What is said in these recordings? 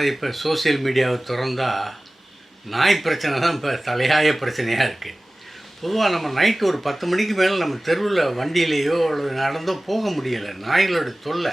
அதனால் இப்போ சோஷியல் மீடியாவை திறந்தா நாய் பிரச்சனை தான் இப்போ தலையாய பிரச்சனையாக இருக்குது பொதுவாக நம்ம நைட்டு ஒரு பத்து மணிக்கு மேலே நம்ம தெருவில் வண்டியிலேயோ அல்லது நடந்தோ போக முடியலை. நாய்களோட தொல்லை.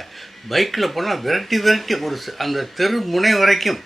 பைக்கில் போனால் விரட்டி விரட்டி ஒரு அந்த தெரு முனை வரைக்கும்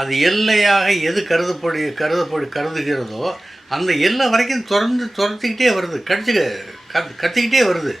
அது எல்லையாக எது கருதப்படு கருதப்படு கருதுகிறதோ அந்த எல்லை வரைக்கும் திறந்து துரத்திக்கிட்டே வருது. கடிச்சு கத் கத்திக்கிட்டே வருது.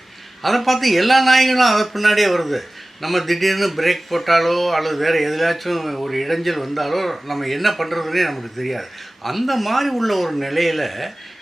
அதை பார்த்து எல்லா நாய்களும் அதை பின்னாடியே வருது. நம்ம திடீர்னு பிரேக் போட்டாலோ அல்லது வேறு எதுலாச்சும் ஒரு இடைஞ்சல் வந்தாலோ நம்ம என்ன பண்ணுறதுனே நமக்கு தெரியாது. அந்த மாதிரி உள்ள ஒரு நிலையில்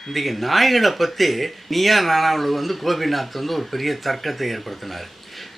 இன்றைக்கி நாய்களை பற்றி நீயா நானாவில் வந்து கோபிநாத் வந்து ஒரு பெரிய தர்க்கத்தை ஏற்படுத்தினார்.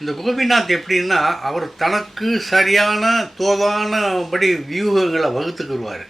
இந்த கோபிநாத் எப்படின்னா அவர் தனக்கு சரியான தோதானபடி வியூகங்களை வகுத்துக்கிடுவார்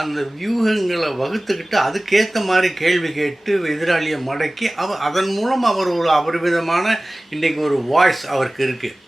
அந்த வியூகங்களை வகுத்துக்கிட்டு அதுக்கேற்ற மாதிரி கேள்வி கேட்டு எதிராளியை மடக்கி அவ அதன் மூலம் அவர் ஒரு அபரிமிதமான இன்றைக்கி ஒரு வாய்ஸ் அவருக்கு இருக்குது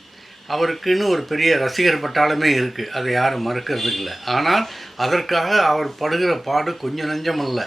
அவருக்குன்னு ஒரு பெரிய ரசிகர் பட்டாலுமே இருக்குது அதை யாரும் மறுக்கிறதுக்கு இல்லை ஆனால் அதற்காக அவர் படுகிற பாடு கொஞ்சம் நஞ்சம் இல்லை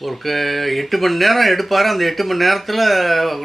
ஒரு க எட்டு மணி நேரம் எடுப்பார். அந்த எட்டு மணி நேரத்தில்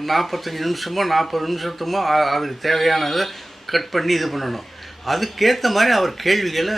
நாற்பத்தஞ்சு நிமிஷமோ நாற்பது நிமிஷத்துமோ அதுக்கு தேவையானதை கட் பண்ணி இது பண்ணணும். அதுக்கேற்ற மாதிரி அவர் கேள்விகளை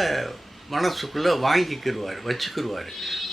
மனசுக்குள்ளே வாங்கிக்கிடுவார் வச்சுக்கிடுவார்.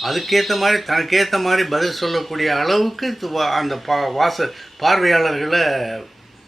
அதுக்கேற்ற மாதிரி தனக்கேற்ற மாதிரி பதில் சொல்லக்கூடிய அளவுக்கு அந்த பா வாச பார்வையாளர்களை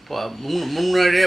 ப- முன் முன்னாடியே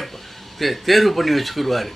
தே தேர்வு பண்ணி வச்சுக்கிடுவார்.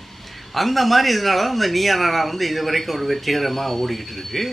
அந்த மாதிரி இதனால தான் இந்த நீயா நானா வந்து இது வரைக்கும் ஒரு வெற்றிகரமாக ஓடிக்கிட்டு இருக்கு.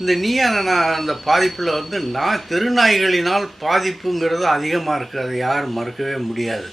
இந்த நீயா நானா அந்த பாதிப்பில் வந்து நான் தெருநாய்களினால் பாதிப்புங்கிறது அதிகமாக இருக்குது அதை யாரும் மறுக்கவே முடியாது.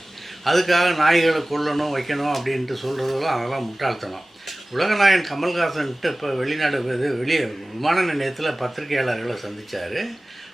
அதுக்காக நாய்களை கொல்லணும் வைக்கணும் அப்படின்ட்டு சொல்கிறதெல்லாம் அதெல்லாம் முட்டாள்தனம். உலகநாயகன் கமல்ஹாசன்ட்டு இப்போ வெளிநாடு இது வெளியே விமான நிலையத்தில் பத்திரிகையாளர்களை சந்தித்தார்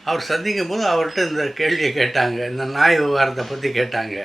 அவர் சந்திக்கும் போது அவர்கிட்ட இந்த கேள்வியை கேட்டாங்க. இந்த நாய் விவகாரத்தை பற்றி கேட்டாங்க.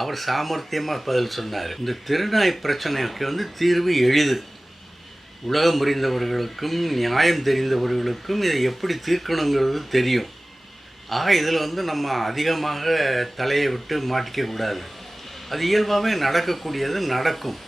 அவர் சாமர்த்தியமாக பதில் சொன்னார். இந்த திருநாய் பிரச்சனைக்கு வந்து தீர்வு எளிது. உலகம் புரிந்தவர்களுக்கும் நியாயம் தெரிந்தவர்களுக்கும் இதை எப்படி தீர்க்கணுங்கிறது தெரியும். ஆக இதில் வந்து நம்ம அதிகமாக தலையை விட்டு மாட்டிக்கக்கூடாது அது இயல்பாகவே நடக்கக்கூடியது நடக்கும்.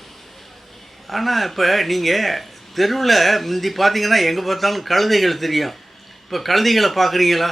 ஆனால் இப்போ நீங்கள் தெருவில் முந்தி பார்த்தீங்கன்னா எங்கே பார்த்தாலும் கழுதைகள் தெரியும். இப்போ கழுதைகளை பார்க்குறீங்களா?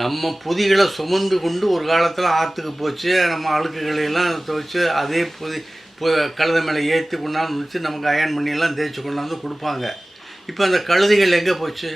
நம்ம புதிகளை சுமந்து கொண்டு ஒரு காலத்தில் ஆற்றுக்கு போச்சு நம்ம அழுக்குகளையெல்லாம் துவைச்சு அதே புதி பொ கழுதை மேலே ஏற்றி கொண்டாந்து வச்சு நமக்கு அயன் பண்ணியெல்லாம் தேய்ச்சி கொண்டாந்து கொடுப்பாங்க. இப்போ அந்த கழுதைகள் எங்கே போச்சு?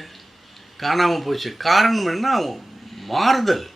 காணாமல் போச்சு. காரணம் என்ன? மாறுதல்.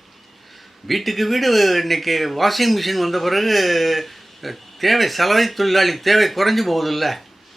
வீட்டுக்கு வீடு இன்னைக்கு வாஷிங் மிஷின் வந்த பிறகு தேவை சலவை தொழிலாளி தேவை குறைஞ்சி போகுதில்ல.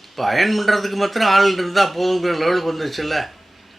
இப்போ அயன் பண்ணுறதுக்கு மாத்திரம் ஆள் இருந்தால் போதுங்கிற லெவலுக்கு வந்துருச்சுல்ல.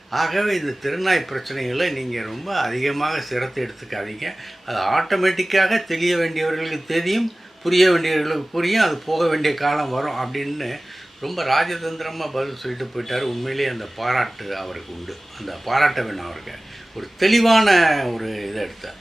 ஆகவே இந்த திருநாய் பிரச்சனைகளை நீங்கள் ரொம்ப அதிகமாக சிரத்தை எடுத்துக்காதீங்க. அது ஆட்டோமேட்டிக்காக தெரிய வேண்டியவர்களுக்கு தெரியும் புரிய வேண்டியவர்களுக்கு புரியும் அது போக வேண்டிய காலம் வரும் அப்படின்னு ரொம்ப ராஜதந்திரமாக பதில் சொல்லிட்டு போயிட்டார். உண்மையிலேயே அந்த பாராட்டு அவருக்கு உண்டு. அந்த பாராட்ட வேணும் அவருக்கு. ஒரு தெளிவான ஒரு இதை எடுத்தார்.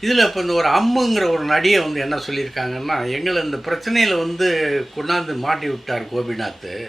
இதில் இப்போ இந்த ஒரு அம்முங்கிற ஒரு நடிகை வந்து என்ன சொல்லியிருக்காங்கன்னா எங்களை இந்த பிரச்சனையில் வந்து கொண்டாந்து மாட்டி விட்டார் கோபிநாத்.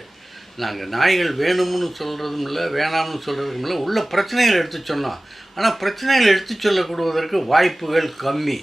நாங்கள் நாய்கள் வேணும்னு சொல்கிறதும் இல்லை வேணாம்னு சொல்கிறதுக்கும் இல்லை உள்ள பிரச்சனைகள் எடுத்து சொன்னோம். ஆனால் பிரச்சனைகள் எடுத்து சொல்லக்கூடுவதற்கு வாய்ப்புகள் கம்மி.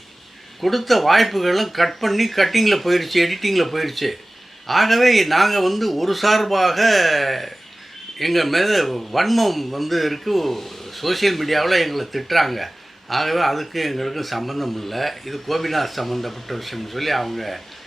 கொடுத்த வாய்ப்புகளும் கட் பண்ணி கட்டிங்கில் போயிடுச்சு எடிட்டிங்கில் போயிடுச்சு ஆகவே நாங்கள் வந்து ஒரு சார்பாக எங்கள் மேலே வன்மம் வந்து இருக்கு. சோஷியல் மீடியாவில் எங்களை திட்டுறாங்க. ஆகவே அதுக்கு எங்களுக்கு சம்மந்தம் இல்லை. இது கோபிநாத் சம்மந்தப்பட்ட விஷயம்னு சொல்லி அவங்க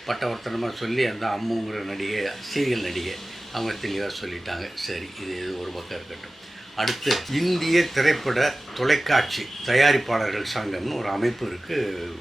பட்டவர்த்தனமாக சொல்லி அந்த அம்முங்கிற நடிகை சீரியல் நடிகை. அவங்க தெளிவாக சொல்லிட்டாங்க. சரி இது இது ஒரு பக்கம் இருக்கட்டும். அடுத்து இந்திய திரைப்பட தொலைக்காட்சி தயாரிப்பாளர்கள் சங்கம்னு ஒரு அமைப்பு இருக்குது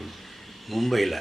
மும்பையில்.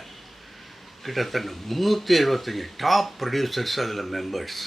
கிட்டத்தட்ட முந்நூற்றி எழுபத்தஞ்சி டாப் ப்ரொடியூசர்ஸ் அதில் மெம்பர்ஸ்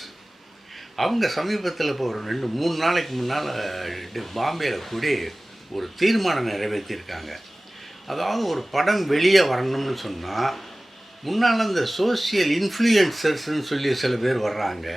அவங்க சமீபத்தில் இப்போ ஒரு ரெண்டு மூணு நாளைக்கு முன்னால் பாம்பேயில் கூடி ஒரு தீர்மானம் நிறைவேற்றியிருக்காங்க அதாவது ஒரு படம் வெளியே வரணும்னு சொன்னால் முன்னால் இந்த சோஷியல் இன்ஃப்ளூயன்சர்ஸ்னு சொல்லி சில பேர் வர்றாங்க.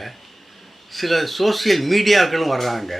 சில சோஷியல் மீடியாக்களும் வர்றாங்க.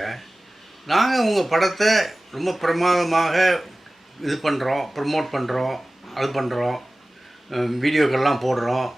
நாங்கள் உங்கள் படத்தை ரொம்ப பிரமாதமாக இது பண்ணுறோம் ப்ரமோட் பண்ணுறோம் அது பண்ணுறோம் வீடியோக்கள்லாம் போடுறோம்.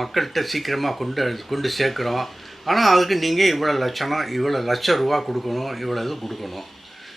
மக்கள்கிட்ட சீக்கிரமாக கொண்டு கொண்டு சேர்க்குறோம். ஆனால் அதுக்கு நீங்கள் இவ்வளோ லட்சணம் இவ்வளோ லட்சம் ரூபா கொடுக்கணும் இவ்வளோ இது கொடுக்கணும்.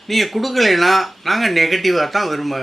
நீங்கள் கொடுக்கலைன்னா நாங்கள் நெகட்டிவாக தான் விரும்ப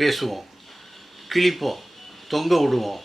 பேசுவோம். கிழிப்போம் தொங்க விடுவோம்.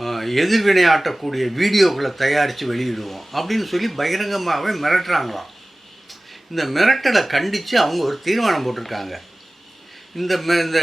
எதிர்வினையாட்டக்கூடிய எதிர்வினை ஆட்டக்கூடிய வீடியோக்களை தயாரித்து வெளியிடுவோம் அப்படின்னு சொல்லி பகிரங்கமாகவே மிரட்டுறாங்களாம். இந்த மிரட்டலை கண்டித்து அவங்க ஒரு தீர்மானம் போட்டிருக்காங்க. இந்த ம- இந்த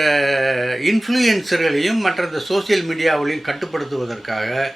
இன்ஃப்ளூயன்சர்களையும் மற்ற இந்த சோஷியல் மீடியாவிலையும் கட்டுப்படுத்துவதற்காக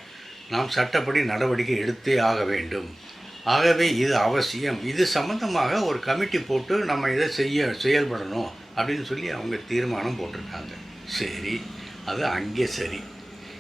நாம் சட்டப்படி நடவடிக்கை எடுத்தே ஆக வேண்டும். ஆகவே இது அவசியம். இது சம்மந்தமாக ஒரு கமிட்டி போட்டு நம்ம இதை செய்ய செயல்படணும் அப்படின்னு சொல்லி அவங்க தீர்மானம் போட்டிருக்காங்க. சரி அது அங்கே சரி.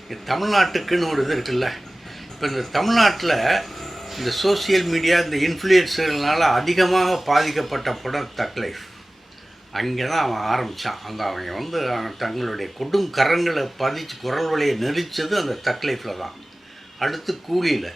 தமிழ்நாட்டுக்குன்னு ஒரு இது இருக்குல்ல. இப்போ இந்த தமிழ்நாட்டில் இந்த சோஷியல் மீடியா இந்த இன்ஃப்ளூயன்ஸுகள்னால அதிகமாக பாதிக்கப்பட்ட படம் தக் லைஃப் அங்கே தான் அவன் ஆரம்பித்தான் அந்த அவங்க வந்து அவன் தங்களுடைய கொடும் கரங்களை பதிச்சு குரல் வழியை நெரிச்சது அந்த தக் லைஃப்பில் தான். அடுத்து கூலியில்.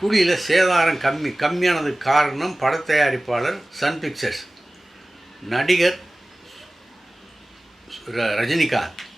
கூலியில் சேதாரம் கம்மி. கம்மியானதுக்கு காரணம் பட தயாரிப்பாளர் சன் பிக்சர்ஸ் நடிகர் ர- ரஜினிகாந்த்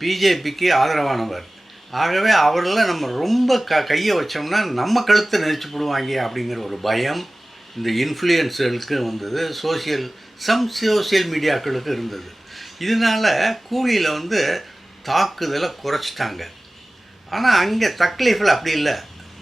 பிஜேபிக்கு ஆதரவானவர். ஆகவே அவரெல்லாம் நம்ம ரொம்ப க கையை வச்சோம்னா நம்ம கழுத்தை நெரிச்சு போடுவாங்க அப்படிங்கிற ஒரு பயம் இந்த இன்ஃப்ளூயன்ஸுகளுக்கு வந்தது. சோஷியல் சம் சோஷியல் மீடியாக்களுக்கு இருந்தது. இதனால் கூலியில் வந்து தாக்குதலை குறைச்சிட்டாங்க. ஆனால் அங்கே தக்லீஃபில் அப்படி இல்லை.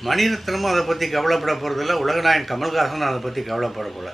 மணிரத்னமும் அதை பற்றி கவலைப்பட போகிறதில்ல உலகநாயகன் கமல்ஹாசனும் அதை பற்றி கவலைப்பட போகல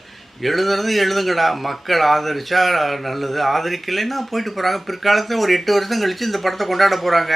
எழுதுறது எழுதுங்கடா. மக்கள் ஆதரிச்சா நல்லது. ஆதரிக்கலைன்னா போயிட்டு போகிறாங்க பிற்காலத்தில் ஒரு எட்டு வருஷம் கழித்து இந்த படத்தை கொண்டாட போகிறாங்க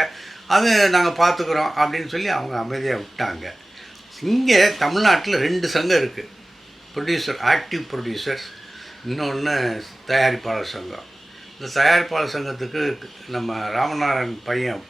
அது நாங்கள் பார்த்துக்குறோம் அப்படின்னு சொல்லி அவங்க அமைதியாக விட்டாங்க. இங்கே தமிழ்நாட்டில் ரெண்டு சங்கம் இருக்குது ப்ரொடியூசர் ஆக்டிவ் ப்ரொடியூசர்ஸ் இன்னொன்று தயாரிப்பாளர் சங்கம். இந்த தயாரிப்பாளர் சங்கத்துக்கு நம்ம ராமநாதன் பையன்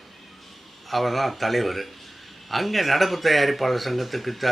அவர் தான் தலைவர். அங்கே நடப்பு தயாரிப்பாளர் சங்கத்துக்கு த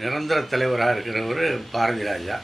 நிரந்தர தலைவராக இருக்கிறவர் பாரதி ராஜா.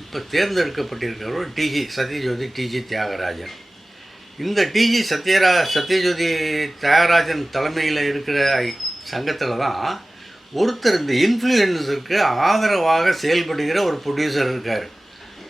இப்போ தேர்ந்தெடுக்கப்பட்டிருக்கிறவர் டிஜி சத்யஜோதி டிஜி தியாகராஜன். இந்த டிஜி சத்யரா சத்யஜோதி தியாகராஜன் தலைமையில் இருக்கிற சங்கத்தில் தான் ஒருத்தர் இந்த இன்ஃப்ளூயன்ஸுக்கு ஆதரவாக செயல்படுகிற ஒரு ப்ரொடியூசர் இருக்கார்.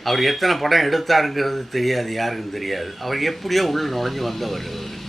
அவர் எத்தனை படம் எடுத்தாருங்கிறது தெரியாது யாருக்கும் தெரியாது. அவர் எப்படியோ உள்ள நுழைஞ்சு வந்தவர் அவர்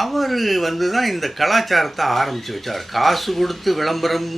அவர் வந்து தான் இந்த கலாச்சாரத்தை ஆரம்பித்து வச்சார். காசு கொடுத்து விளம்பரம்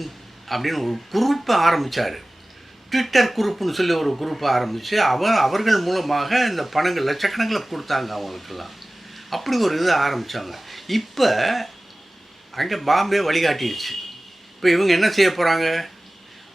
அப்படின்னு ஒரு குறிப்பை ஆரம்பித்தார் ட்விட்டர் குரூப்புன்னு சொல்லி ஒரு குரூப் ஆரம்பித்து அவன் அவர்கள் மூலமாக இந்த பணங்கள் லட்சக்கணக்கில் கொடுத்தாங்க அவங்களுக்கெல்லாம். அப்படி ஒரு இது ஆரம்பித்தாங்க இப்போ அங்கே பாம்பே வழிகாட்டிடுச்சு இப்போ இவங்க என்ன செய்ய போகிறாங்க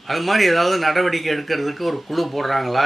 அது மாதிரி ஏதாவது நடவடிக்கை எடுக்கிறதுக்கு ஒரு குழு போடுறாங்களா?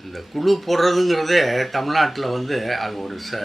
இந்த குழு போடுறதுங்கிறதே தமிழ்நாட்டில் வந்து அது ஒரு ச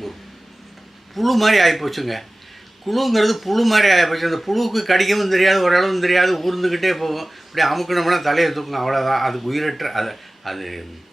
ஒரு புழு மாதிரி ஆகிப்போச்சுங்க புழுங்கிறது புழு மாதிரி ஆகிப்போச்சு அந்த புழுவுக்கு கடிக்கவும் தெரியாது ஓரளவும் தெரியாது ஊர்ந்துக்கிட்டே போகும். இப்படி அமுக்கணும்னா தலையை தூக்கும். அவ்வளோதான் அது உயிரற்ற அது அது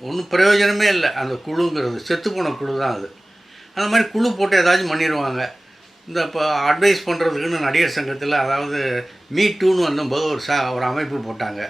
ஒன்றும் பிரயோஜனமே இல்லை. அந்த குழுங்கிறது செத்துப்போன குழு தான் அது. அந்த மாதிரி குழு போட்டு ஏதாச்சும் பண்ணிடுவாங்க. இந்த இப்போ அட்வைஸ் பண்ணுறதுக்குன்னு நடிகர் சங்கத்தில் அதாவது மீ டூன்னு வந்தபோது ஒரு ச ஒரு அமைப்பு போட்டாங்க.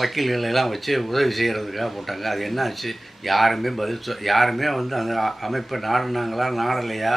வக்கீல்களெல்லாம் வச்சு உதவி செய்கிறதுக்காக போட்டாங்க. அது என்னாச்சு? யாருமே பதில் சொ யாருமே வந்து அந்த அமைப்பை நாடினாங்களா நாடலையா?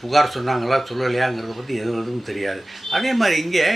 புகார் சொன்னாங்களா சொல்லலையாங்கிறத பற்றி எதுவும் எதுவும் தெரியாது. அதே மாதிரி இங்கே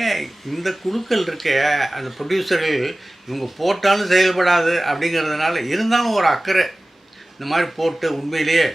இந்த குழுக்கள் இருக்க அந்த ப்ரொடியூசர்கள் இவங்க போட்டாலும் செயல்படாது அப்படிங்கிறதுனால இருந்தாலும் ஒரு அக்கறை. இந்த மாதிரி போட்டு உண்மையிலேயே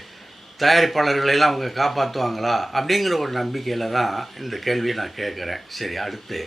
தயாரிப்பாளர்களை எல்லாம் அவங்க காப்பாற்றுவாங்களா அப்படிங்கிற ஒரு நம்பிக்கையில் தான் இந்த கேள்வியை நான் கேட்குறேன். சரி அடுத்து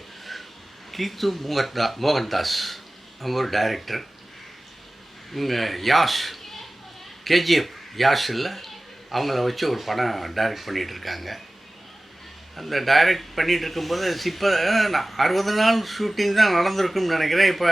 கீத்து மோகன்தா மோகன்தாஸ் அவங்க ஒரு டைரக்டர் இங்கே யாஷ் கேஜிஎஃப் யாஷ் இல்லை அவங்கள வச்சு ஒரு படம் டைரக்ட் பண்ணிகிட்டு இருக்காங்க அந்த டைரக்ட் பண்ணிகிட்டு இருக்கும்போது இப்போ அறுபது நாள் ஷூட்டிங் தான் நடந்திருக்கும்னு நினைக்கிறேன். இப்போ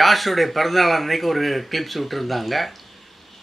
யாஷுடைய பிறந்தநாள் அன்னைக்கு ஒரு கிளிப்ஸ் விட்டுருந்தாங்க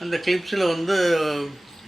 அந்த கிளிப்ஸில் வந்து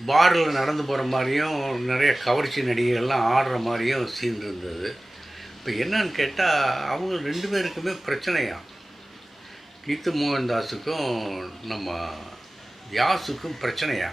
பாரில் நடந்து போகிற மாதிரியும் நிறைய கவர்ச்சி நடிகைகள்லாம் ஆடுற மாதிரியும் சீன் இருந்தது. இப்போ என்னன்னு கேட்டால் அவங்க ரெண்டு பேருக்குமே பிரச்சனையா? கீத்து மோகன்தாஸுக்கும் நம்ம யாசுக்கும் பிரச்சனையா?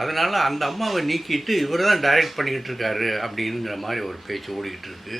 அதனால் அந்த அம்மாவை நீக்கிட்டு இவர் தான் டைரக்ட் பண்ணிக்கிட்டு இருக்காரு அப்படிங்கிற மாதிரி ஒரு பேச்சு ஓடிக்கிட்டு இருக்கு.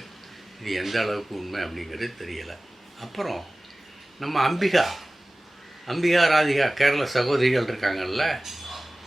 இது எந்த அளவுக்கு உண்மை அப்படிங்கிறது தெரியலை. அப்புறம் நம்ம அம்பிகா அம்பிகா ராதிகா கேரள சகோதரிகள் இருக்காங்கல்ல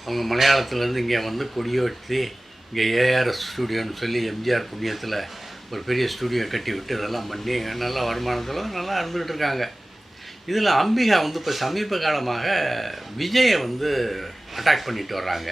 அவங்க மலையாளத்துலேருந்து இங்கே வந்து கொடியோட்டி இங்கே ஏஆர்எஸ் ஸ்டூடியோன்னு சொல்லி எம்ஜிஆர் புண்ணியத்தில் ஒரு பெரிய ஸ்டூடியோ கட்டி விட்டு இதெல்லாம் பண்ணி நல்ல வருமானத்தில் நல்லா இருந்துகிட்டு இருக்காங்க. இதில் அம்பிகா வந்து இப்போ சமீப காலமாக விஜயை வந்து அட்டாக் பண்ணிட்டு வர்றாங்க.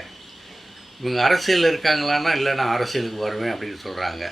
இவங்க அரசியலில் இருக்காங்களான்னா இல்லை நான் அரசியலுக்கு வருவேன் அப்படின்னு சொல்கிறாங்க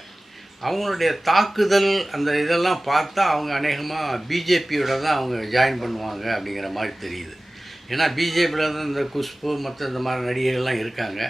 அவங்களுடைய தாக்குதல் அந்த இதெல்லாம் பார்த்தா அவங்க அநேகமாக பிஜேபியோட தான் அவங்க ஜாயின் பண்ணுவாங்க அப்படிங்கிற மாதிரி தெரியுது. ஏன்னா பிஜேபியில் தான் இந்த குஷ்பு மற்ற இந்த மாதிரி நடிகைகள்லாம் இருக்காங்க.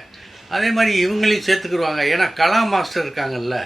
அதே மாதிரி இவங்களையும் சேர்த்துக்குருவாங்க. ஏன்னா கலா மாஸ்டர் இருக்காங்கல்ல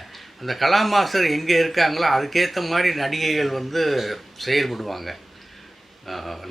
அந்த கலா மாஸ்டர் எங்கே இருக்காங்களோ அதுக்கேற்ற மாதிரி நடிகைகள் வந்து செயல்படுவாங்க.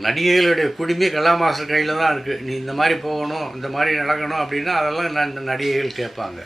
நடிகைகளுடைய குடுமி கலாமாஸ்டர் கையில் தான் இருக்குது நீ இந்த மாதிரி போகணும் இந்த மாதிரி நடக்கணும் அப்படின்னா அதெல்லாம் நான் இந்த நடிகைகள் கேட்பாங்க.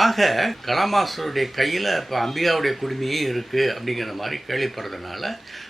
ஆக கலாமாஸ்டருடைய கையில் இப்போ அம்பிகாவுடைய குடுமையும் இருக்குது அப்படிங்கிற மாதிரி கேள்விப்படுறதுனால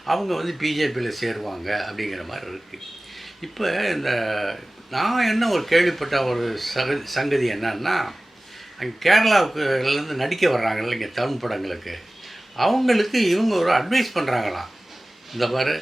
அவங்க வந்து பிஜேபியில் சேருவாங்க அப்படிங்கிற மாதிரி இருக்குது இப்போ இந்த நான் என்ன ஒரு கேள்விப்பட்ட ஒரு சக சங்கதி என்னன்னா அங்கே கேரளாவுக்குலேருந்து நடிக்க வர்றாங்கல்ல இங்கே தமிழ் படங்களுக்கு. அவங்களுக்கு இவங்க ஒரு அட்வைஸ் பண்ணுறாங்களாம் இந்த மாதிரி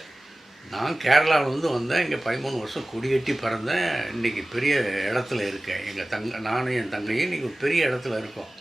நான் கேரளாவிலேருந்து வந்தேன். இங்கே பதிமூணு வருஷம் குடியேட்டி பிறந்தேன். இன்றைக்கி பெரிய இடத்துல இருக்கேன். எங்கள் தங்க நானும் என் தங்கையும் இன்றைக்கி ஒரு பெரிய இடத்துல இருக்கோம்.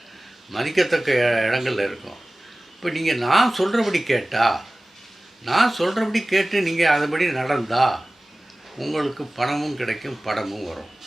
மதிக்கத்தக்க இடங்கள்ல இருக்கோம். இப்போ நீங்கள் நான் சொல்கிறபடி கேட்டால் நான் சொல்கிறபடி கேட்டு நீங்கள் அதுபடி நடந்தா உங்களுக்கு பணமும் கிடைக்கும் படமும் வரும்.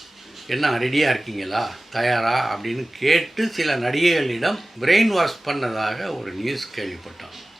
என்ன ரெடியாக இருக்கீங்களா? தயாரா? அப்படின்னு கேட்டு சில நடிகைகளிடம் பிரெயின் வாஷ் பண்ணதாக ஒரு நியூஸ் கேள்விப்பட்டோம்.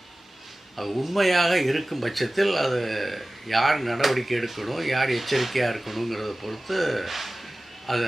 அது உண்மையாக இருக்கும் பட்சத்தில் அது யார் நடவடிக்கை எடுக்கணும் யார் எச்சரிக்கையாக இருக்கணுங்கிறத பொறுத்து அது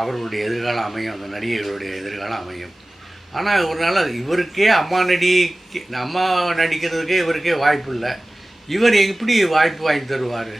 அவர்களுடைய எதிர்காலம் அமையும் அந்த நடிகைகளுடைய எதிர்காலம் அமையும். ஆனால் ஒரு நாள் அது இவருக்கே அம்மா நடிக்க அம்மா நடிக்கிறதுக்கே இவருக்கே வாய்ப்பு இல்லை. இவர் எப்படி வாய்ப்பு வாங்கி தருவார்?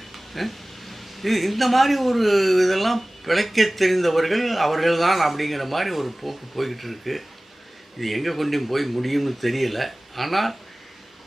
இது இந்த மாதிரி ஒரு இதெல்லாம் பிழைக்க தெரிந்தவர்கள் அவர்கள்தான் அப்படிங்கிற மாதிரி ஒரு போக்கு போய்கிட்டு இருக்குது இது எங்கே கொண்டு போய் முடியும்னு தெரியல. ஆனால்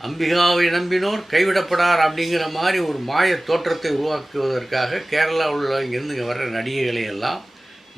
அம்பிகாவை நம்பினோர் கைவிடப்படார் அப்படிங்கிற மாதிரி ஒரு மாய தோற்றத்தை உருவாக்குவதற்காக கேரளாவில் இங்கேருந்து இங்கே வர்ற நடிகைகளை எல்லாம்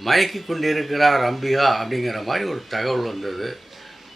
மயக்கி கொண்டிருக்கிறார் அம்பிகா அப்படிங்கிற மாதிரி ஒரு தகவல் வந்தது.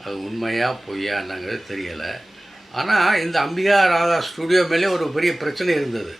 அது உண்மையா பொய்யாங்கிறது தெரியலை. ஆனால் இந்த அம்பிகா ராதா ஸ்டுடியோ மேலே ஒரு பெரிய பிரச்சனை இருந்தது.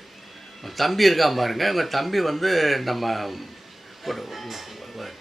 தம்பி இருக்கான் பாருங்கள் இவங்க தம்பி வந்து நம்ம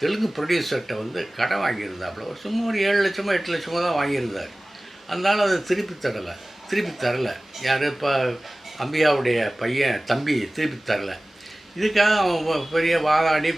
தெலுங்கு ப்ரொடியூசர்கிட்ட வந்து கடன் வாங்கியிருந்தாப்புல. ஒரு சும்மா ஒரு ஏழு லட்சமோ எட்டு லட்சமோ தான் வாங்கியிருந்தார். அதனால அதை திருப்பி தரலை. திருப்பி தரலை. யார் இப்போ அம்பியாவுடைய பையன் தம்பி திருப்பி தரலை. இதுக்காக அவன் பெரிய வாதாடி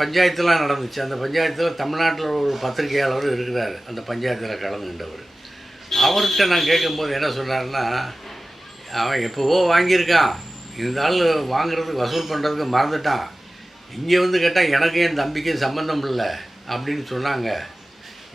பஞ்சாயத்துலாம் நடந்துச்சு. அந்த பஞ்சாயத்தில் தமிழ்நாட்டில் ஒரு பத்திரிகையாளர் இருக்கிறார். அந்த பஞ்சாயத்தில் கலந்துகின்றவர் அவர்கிட்ட நான் கேட்கும்போது என்ன சொன்னார்னா அவன் எப்போவோ வாங்கியிருக்கான். இருந்தாலும் வாங்குறதுக்கு வசூல் பண்ணுறதுக்கு மறந்துட்டான். இங்கே வந்து கேட்டால் எனக்கு என் தம்பிக்கும் சம்மந்தம் இல்லை. அப்படின்னு சொன்னாங்க.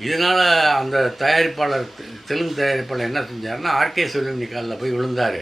இதனால் அந்த தயாரிப்பாளர் தெலுங்கு தயாரிப்பாளர் என்ன செஞ்சாருன்னா ஆர்கே செல்வமணி காலில் போய் விழுந்தார்.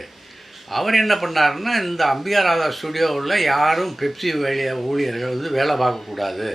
அவர் என்ன பண்ணாருன்னா இந்த அம்பிகா ராதா ஸ்டுடியோவில் யாரும் பெப்சி வேலைய ஊழியர்கள் வந்து வேலை பார்க்கக்கூடாது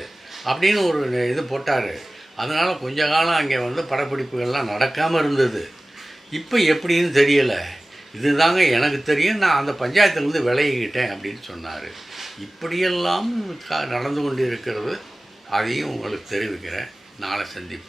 அப்படின்னு ஒரு இது போட்டார். அதனால் கொஞ்ச காலம் அங்கே வந்து படப்பிடிப்புகள்லாம் நடக்காமல் இருந்தது. இப்போ எப்படின்னு தெரியலை. இதுதாங்க எனக்கு தெரியும். நான் அந்த பஞ்சாயத்துலேருந்து விலகிக்கிட்டேன் அப்படின்னு சொன்னார். இப்படியெல்லாம் நடந்து கொண்டு இருக்கிறது அதையும் உங்களுக்கு தெரிவிக்கிறேன். நாளை சந்திப்போம்.